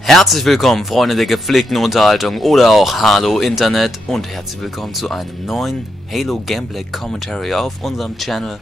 Herzlich willkommen, Freunde der gepflegten Unterhaltung oder auch Hallo Internet und herzlich willkommen zu einem neuen Halo Gameplay Commentary auf unserem Channel.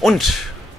Und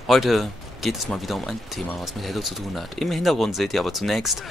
heute geht es mal wieder um ein Thema, was mit Halo zu tun hat. Im Hintergrund seht ihr aber zunächst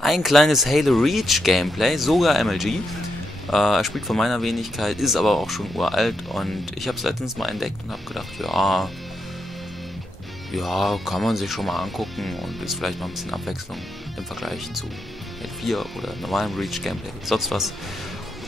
ein kleines Halo Reach Gameplay, sogar MLG. Äh, er spielt von meiner Wenigkeit, ist aber auch schon uralt und ich habe es letztens mal entdeckt und habe gedacht, ja, ja, kann man sich schon mal angucken und ist vielleicht mal ein bisschen Abwechslung im Vergleich zu L4 oder normalem Reach Gameplay, sonst was.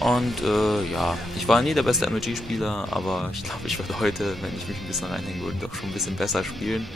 Und äh, ja, ich war nie der beste MLG-Spieler, aber ich glaube, ich werde heute, wenn ich mich ein bisschen reinhängen würde, doch schon ein bisschen besser spielen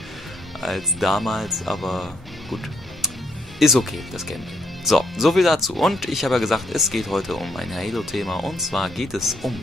als damals. Aber gut, ist okay, das Gameplay. So, soviel dazu. Und ich habe ja gesagt, es geht heute um ein Halo-Thema. Und zwar geht es um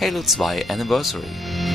Halo 2 Anniversary.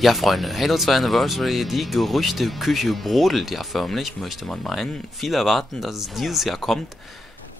Ja, Freunde, Halo 2 Anniversary, die Gerüchteküche brodelt ja förmlich, möchte man meinen. Viele erwarten, dass es dieses Jahr kommt,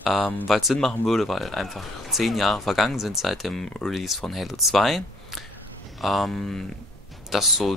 ähm, weil es Sinn machen würde, weil einfach zehn Jahre vergangen sind seit dem Release von Halo 2. Ähm, das ist so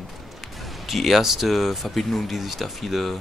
die erste Verbindung, die sich da viele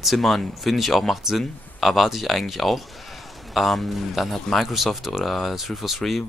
zimmern, finde ich auch macht Sinn, erwarte ich eigentlich auch. Ähm, dann hat Microsoft oder 343,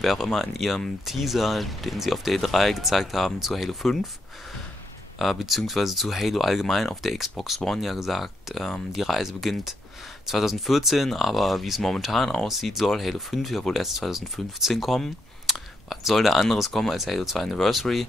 wer auch immer, in ihrem Teaser, den sie auf der E3 gezeigt haben, zu Halo 5, äh, beziehungsweise zu Halo allgemein auf der Xbox One ja gesagt, ähm, die Reise beginnt 2014, aber wie es momentan aussieht, soll Halo 5 ja wohl erst 2015 kommen. Was soll da anderes kommen als Halo 2 Anniversary?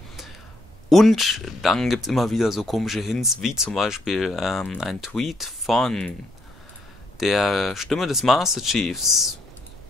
Und dann gibt es immer wieder so komische Hints, wie zum Beispiel ähm, ein Tweet von der Stimme des Master Chiefs,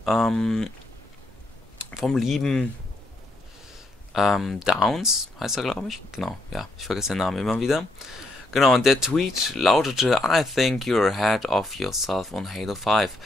ähm, vom lieben ähm, Downs, heißt er, glaube ich. Genau, ja, ich vergesse den Namen immer wieder. Genau, und der Tweet lautete, I think you're ahead of yourself on Halo 5.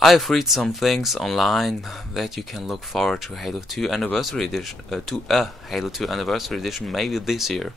I've read some things online that you can look forward to Halo 2 Anniversary Edition, uh, to a Halo 2 Anniversary Edition maybe this year,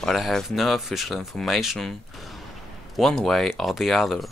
but I have no official information one way or the other.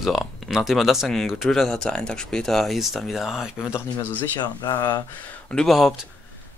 So, nachdem er das dann getötet hatte, einen Tag später hieß es dann wieder, ah, ich bin mir doch nicht mehr so sicher und überhaupt,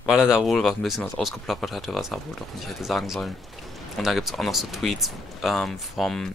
weil er da wohl was ein bisschen was ausgeplappert hatte, was er wohl doch nicht hätte sagen sollen. Und da gibt es auch noch so Tweets ähm, vom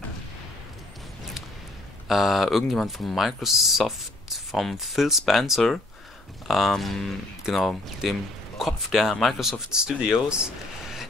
äh, irgendjemand von Microsoft, vom Phil Spencer, ähm, genau, dem Kopf der Microsoft Studios,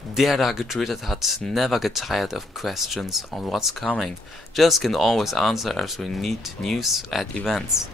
der da getweetet hat, never get tired of questions on what's coming. Just can always answer as we need news at events.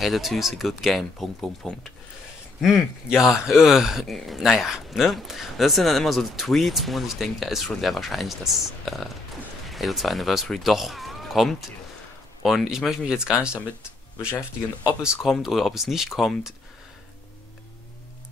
Halo 2 is a good game. Punkt, Punkt, Punkt. Hm, ja, äh, naja, ne? Das sind dann immer so Tweets, wo man sich denkt, ja, ist schon sehr wahrscheinlich, dass äh, Halo 2 Anniversary doch kommt. Und ich möchte mich jetzt gar nicht damit beschäftigen, ob es kommt oder ob es nicht kommt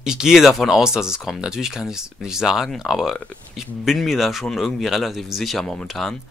ich gehe davon aus, dass es kommt. Natürlich kann ich es nicht sagen, aber ich bin mir da schon irgendwie relativ sicher momentan.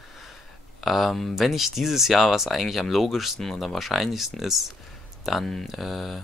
Ähm, wenn nicht dieses Jahr, was eigentlich am logischsten und am wahrscheinlichsten ist, dann äh,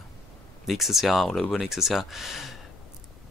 nächstes Jahr oder übernächstes Jahr.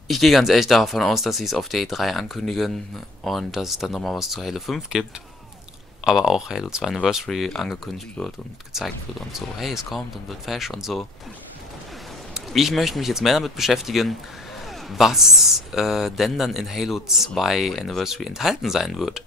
Ich gehe ganz ehrlich davon aus, dass sie es auf der E3 ankündigen und dass es dann nochmal was zu Halo 5 gibt. Aber auch Halo 2 Anniversary angekündigt wird und gezeigt wird und so, hey, es kommt und wird fesch und so. Ich möchte mich jetzt mehr damit beschäftigen, was äh, denn dann in Halo 2 Anniversary enthalten sein wird.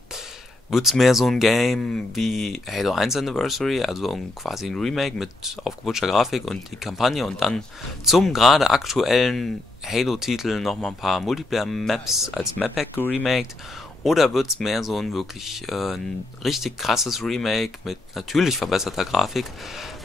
Wird es mehr so ein Game wie Halo 1 Anniversary, also quasi ein Remake mit aufgeputschter Grafik und die Kampagne und dann zum gerade aktuellen Halo-Titel nochmal ein paar Multiplayer-Maps als Map-Pack geremaked? Oder wird es mehr so ein wirklich äh, ein richtig krasses Remake mit natürlich verbesserter Grafik,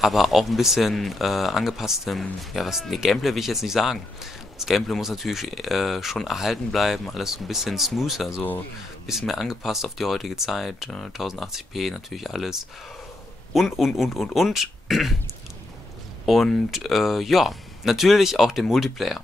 aber auch ein bisschen äh, angepasstem, ja, was, ne, Gameplay will ich jetzt nicht sagen. Das Gameplay muss natürlich äh, schon erhalten bleiben, alles so ein bisschen smoother, so ein bisschen mehr angepasst auf die heutige Zeit, äh, 1080p natürlich alles. Und, und, und, und, und. Und äh, ja, natürlich auch den Multiplayer.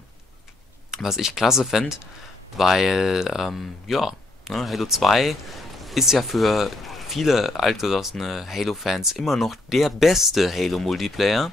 Was ich klasse fände, weil, ähm, ja, ne, Halo 2 ist ja für viele altgesossene Halo-Fans immer noch der beste Halo-Multiplayer.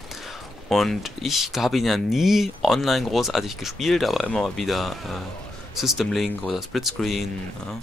Und ich habe ihn ja nie online großartig gespielt, aber immer mal wieder äh, System Link oder Splitscreen. Ja.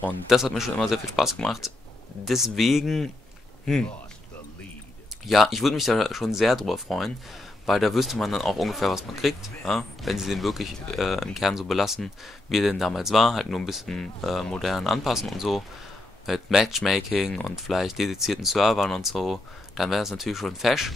Und das hat mir schon immer sehr viel Spaß gemacht. Deswegen, hm, ja, ich würde mich da schon sehr drüber freuen, weil da wüsste man dann auch ungefähr, was man kriegt, ja, wenn sie den wirklich äh, im Kern so belassen, wie er denn damals war, halt nur ein bisschen äh, modern anpassen und so, mit Matchmaking und vielleicht dedizierten Servern und so, dann wäre das natürlich schon fesch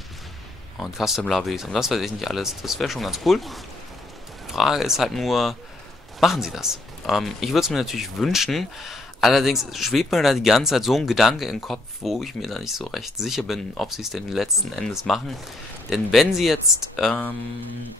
und Custom Lobbys und was weiß ich nicht alles, das wäre schon ganz cool. Frage ist halt nur, machen sie das? Ähm, ich würde es mir natürlich wünschen, Allerdings schwebt mir da die ganze Zeit so ein Gedanke im Kopf, wo ich mir da nicht so recht sicher bin, ob sie es denn letzten Endes machen. Denn wenn sie jetzt ähm,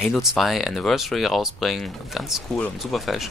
Halo 2 Anniversary rausbringen, ganz cool und super fesch,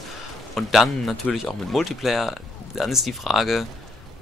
und dann natürlich auch mit Multiplayer, dann ist die Frage,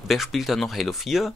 wer spielt dann noch Halo 4?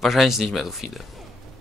Wahrscheinlich nicht mehr so viele.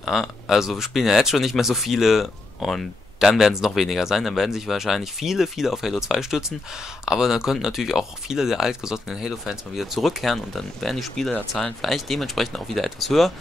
Ja, also wir spielen ja jetzt schon nicht mehr so viele und dann werden es noch weniger sein. Dann werden sich wahrscheinlich viele, viele auf Halo 2 stürzen. Aber dann könnten natürlich auch viele der altgesottenen Halo-Fans mal wieder zurückkehren und dann werden die Spielerzahlen vielleicht dementsprechend auch wieder etwas höher.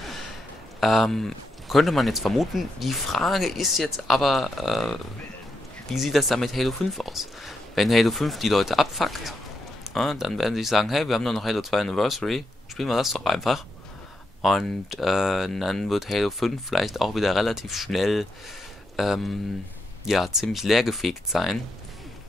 Ähm, könnte man jetzt vermuten. Die Frage ist jetzt aber, äh, wie sieht das da mit Halo 5 aus? Wenn Halo 5 die Leute abfuckt, äh, dann werden sie sich sagen, hey, wir haben doch noch Halo 2 Anniversary, spielen wir das doch einfach. Und äh, dann wird Halo 5 vielleicht auch wieder relativ schnell ähm, ja, ziemlich leergefegt sein.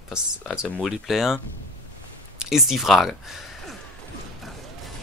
Was, also im Multiplayer. Ist die Frage.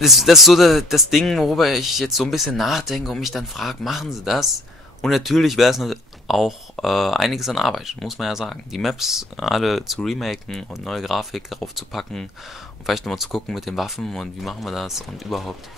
Das, das ist so das, das Ding, worüber ich jetzt so ein bisschen nachdenke und mich dann frage, machen sie das? Und natürlich wäre es auch äh, einiges an Arbeit, muss man ja sagen. Die Maps alle zu remaken und neue Grafik darauf zu packen und vielleicht nochmal zu gucken mit den Waffen und wie machen wir das und überhaupt.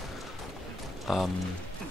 Ähm,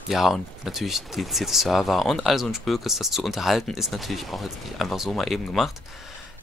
ja, und natürlich dedizierte Server und all so ein Spökes, das zu unterhalten, ist natürlich auch jetzt nicht einfach so mal eben gemacht.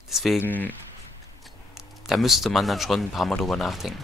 Deswegen, da müsste man dann schon ein paar Mal drüber nachdenken.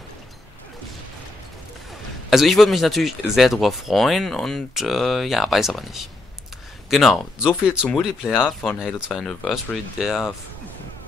Also ich würde mich natürlich sehr drüber freuen und äh, ja, weiß aber nicht. Genau, so viel zum Multiplayer von Halo 2 Anniversary, der,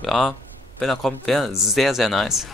ja, wenn er kommt, wäre sehr, sehr nice.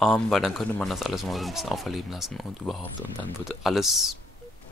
Ähm, weil dann könnte man das alles mal so ein bisschen auferleben lassen und überhaupt und dann wird alles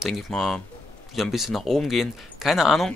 denke ich mal, wieder ein bisschen nach oben gehen. Keine Ahnung.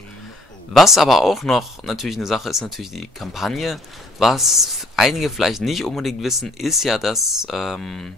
Was aber auch noch natürlich eine Sache ist, natürlich die Kampagne. Was einige vielleicht nicht unbedingt wissen, ist ja, dass ähm,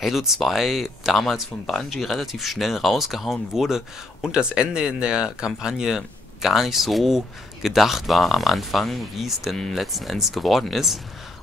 Halo 2 damals von Bungie relativ schnell rausgehauen wurde und das Ende in der Kampagne gar nicht so gedacht war am Anfang, wie es denn letzten Endes geworden ist.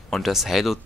Und dass Halo,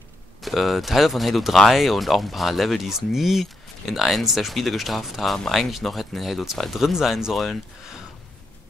äh, Teile von Halo 3 und auch ein paar Level, die es nie in eines der Spiele geschafft haben, eigentlich noch hätten in Halo 2 drin sein sollen.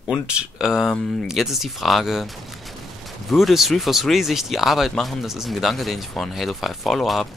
Und ähm, jetzt ist die Frage, würde 343 sich die Arbeit machen, das ist ein Gedanke, den ich von Halo 5 Follow habe,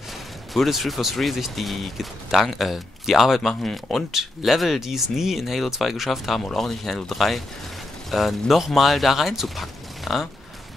würde 343 sich die, Gedank äh, die Arbeit machen und Level, die es nie in Halo 2 geschafft haben und auch nicht in Halo 3, äh, nochmal da reinzupacken. Ja?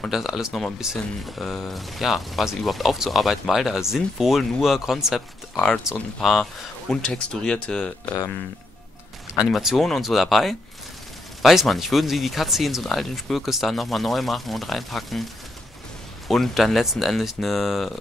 Und das alles nochmal ein bisschen, äh, ja, quasi überhaupt aufzuarbeiten, weil da sind wohl nur Concept Arts und ein paar untexturierte ähm, Animationen und so dabei. Weiß man nicht, würden sie die Cutscenes und all den Spökes dann nochmal neu machen und reinpacken und dann letzten Endes eine,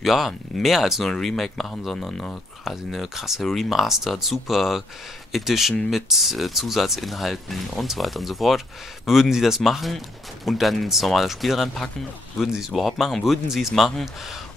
ja, mehr als nur ein Remake machen, sondern eine, quasi eine krasse Remastered Super Edition mit äh, Zusatzinhalten und so weiter und so fort. Würden sie das machen und dann ins normale Spiel reinpacken? Würden sie es überhaupt machen? Würden sie es machen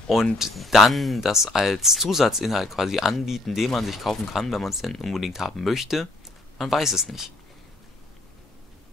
und dann das als Zusatzinhalt quasi anbieten, den man sich kaufen kann, wenn man es denn unbedingt haben möchte? Man weiß es nicht.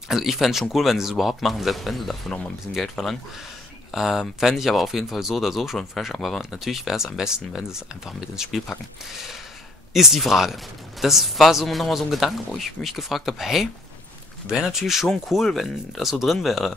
Also ich fände es schon cool, wenn sie es überhaupt machen, selbst wenn sie dafür nochmal ein bisschen Geld verlangen. Ähm, Fände ich aber auf jeden Fall so oder so schon fresh, aber natürlich wäre es am besten, wenn sie es einfach mit ins Spiel packen. Ist die Frage. Das war so nochmal so ein Gedanke, wo ich mich gefragt habe, hey, wäre natürlich schon cool, wenn das so drin wäre.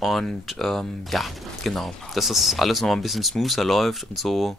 Und ähm, ja, genau, dass das alles nochmal ein bisschen smoother läuft und so.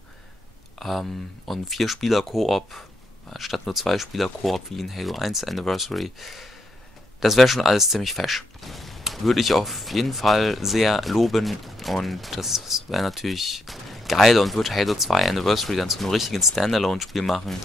Ähm, und vier Spieler Koop, statt nur zwei Spieler Koop wie in Halo 1 Anniversary. Das wäre schon alles ziemlich fesch würde ich auf jeden Fall sehr loben und das wäre natürlich geil und wird Halo 2 Anniversary dann zu einem richtigen Standalone-Spiel machen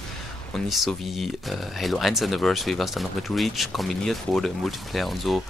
und nicht so wie äh, Halo 1 Anniversary, was dann noch mit Reach kombiniert wurde im Multiplayer und so.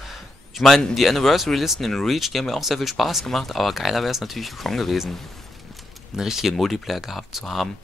Ich meine, die Anniversary-Listen in Reach, die haben mir auch sehr viel Spaß gemacht, aber geiler wäre es natürlich schon gewesen, einen richtigen Multiplayer gehabt zu haben.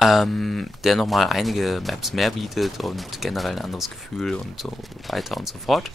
ähm, der nochmal einige Maps mehr bietet und generell ein anderes Gefühl und so weiter und so fort.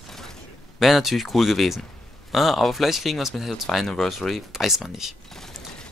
Wäre natürlich cool gewesen. Na, aber vielleicht kriegen wir es mit Halo 2 Anniversary, weiß man nicht.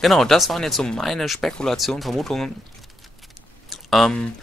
Genau, das waren jetzt so meine Spekulationen, Vermutungen. Ähm,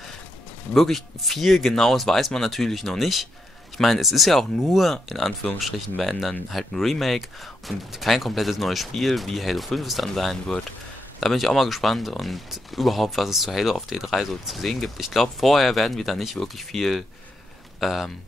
wirklich viel Genaues weiß man natürlich noch nicht. Ich meine, es ist ja auch nur, in Anführungsstrichen, wenn dann halt ein Remake und kein komplettes neues Spiel, wie Halo 5 es dann sein wird. Da bin ich auch mal gespannt und überhaupt, was es zu Halo auf D3 so zu sehen gibt. Ich glaube, vorher werden wir da nicht wirklich viel ähm,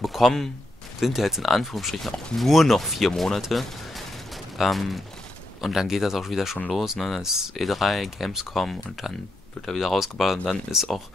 bekommen. Sind ja jetzt in Anführungsstrichen auch nur noch vier Monate. Ähm, und dann geht das auch wieder schon los. Ne? Das ist E3, Gamescom und dann wird er wieder rausgebaut. Und dann ist auch,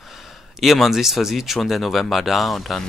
ehe man sich versieht, schon der November da und dann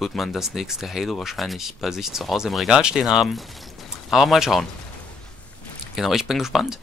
wird man das nächste Halo wahrscheinlich bei sich zu Hause im Regal stehen haben. Aber mal schauen. Genau, ich bin gespannt.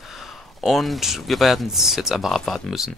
Und wir werden es jetzt einfach abwarten müssen.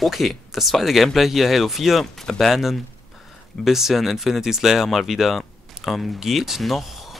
Okay, das zweite Gameplay hier, Halo 4, Abandon, bisschen Infinity Slayer mal wieder. Ähm, geht noch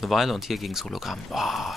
eine Weile und hier gegen das Hologramm. Boah.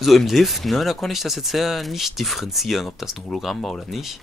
So im Lift, ne, da konnte ich das jetzt ja nicht differenzieren, ob das ein Hologramm war oder nicht.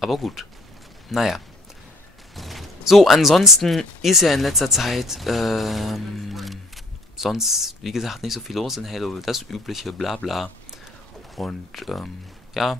Aber gut. Naja. So, ansonsten ist ja in letzter Zeit, ähm, sonst, wie gesagt, nicht so viel los in Halo. Das übliche Blabla. Und, ähm, ja.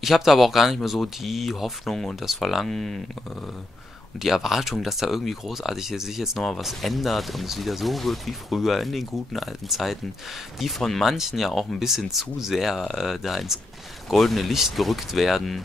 Ich habe da aber auch gar nicht mehr so die Hoffnung und das Verlangen äh, und die Erwartung, dass da irgendwie großartig sich jetzt nochmal was ändert und es wieder so wird wie früher in den guten alten Zeiten, die von manchen ja auch ein bisschen zu sehr äh, da ins goldene Licht gerückt werden,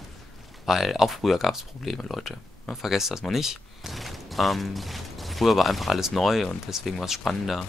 weil auch früher gab es Probleme, Leute. Ne, vergesst das mal nicht. Ähm, Früher war einfach alles neu und deswegen war es spannender.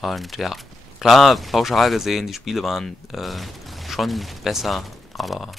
Und ja, klar, pauschal gesehen, die Spiele waren äh, schon besser, aber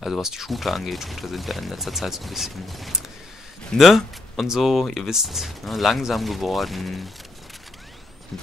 also was die Shooter angeht, Shooter sind ja in letzter Zeit so ein bisschen, ne? Und so, ihr wisst, ne, langsam geworden. Und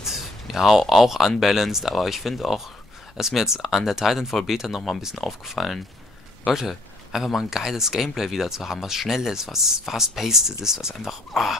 ja, auch unbalanced, aber ich finde auch, das ist mir jetzt an der Titanfall Beta nochmal ein bisschen aufgefallen. Leute, einfach mal ein geiles Gameplay wieder zu haben, was schnell ist, was fast-paced ist, was einfach, ah,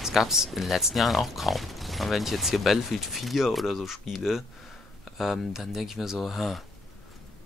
das gab es in den letzten Jahren auch kaum. Und wenn ich jetzt hier Battlefield 4 oder so spiele, ähm, dann denke ich mir so, huh.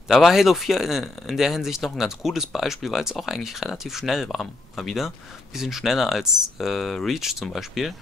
Da war Halo 4 in, in, der Hinsicht noch ein ganz gutes Beispiel, weil es auch eigentlich relativ schnell war, mal wieder. Bisschen schneller als äh, Reach zum Beispiel.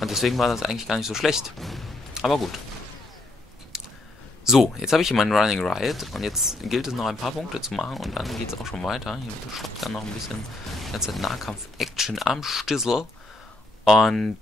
Und deswegen war das eigentlich gar nicht so schlecht. Aber gut. So, jetzt habe ich hier meinen Running Riot und jetzt gilt es noch ein paar Punkte zu machen und dann geht es auch schon weiter. Hier der Shotgun noch ein bisschen ganze Nahkampf-Action am Stissel. Und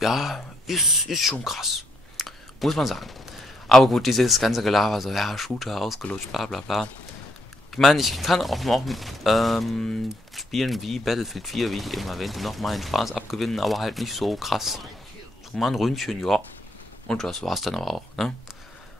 ja, ist, ist schon krass. Muss man sagen. Aber gut, dieses ganze Gelaber, so ja, Shooter ausgelutscht, bla bla bla. Ich meine, ich kann auch noch ähm, Spielen wie Battlefield 4, wie ich eben erwähnte, noch meinen Spaß abgewinnen, aber halt nicht so krass. So mal ein Ründchen, ja. Und das war's dann aber auch, ne?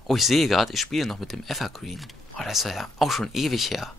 Oh, ich sehe gerade, ich spiele noch mit dem Evergreen. Oh, das ist ja auch schon ewig her.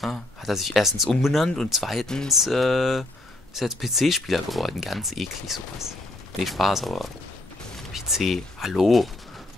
Ja, hat er sich erstens umbenannt und zweitens äh, ist er jetzt PC-Spieler geworden. Ganz eklig sowas. Nee, Spaß, aber PC. Hallo.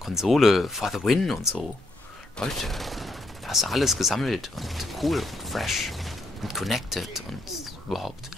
Konsole for the win und so. Leute, da du alles gesammelt und cool und fresh und connected und überhaupt.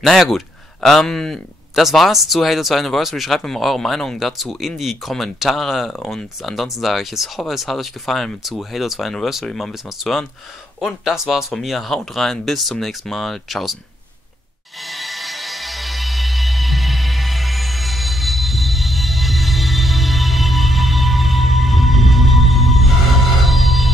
Naja, gut. Ähm, das war's zu Halo 2 Anniversary. Schreibt mir mal eure Meinung dazu in die Kommentare. Und ansonsten sage ich, ich hoffe, es hat euch gefallen, zu Halo 2 Anniversary mal ein bisschen was zu hören. Und das war's von mir. Haut rein, bis zum nächsten Mal. Tschaußen.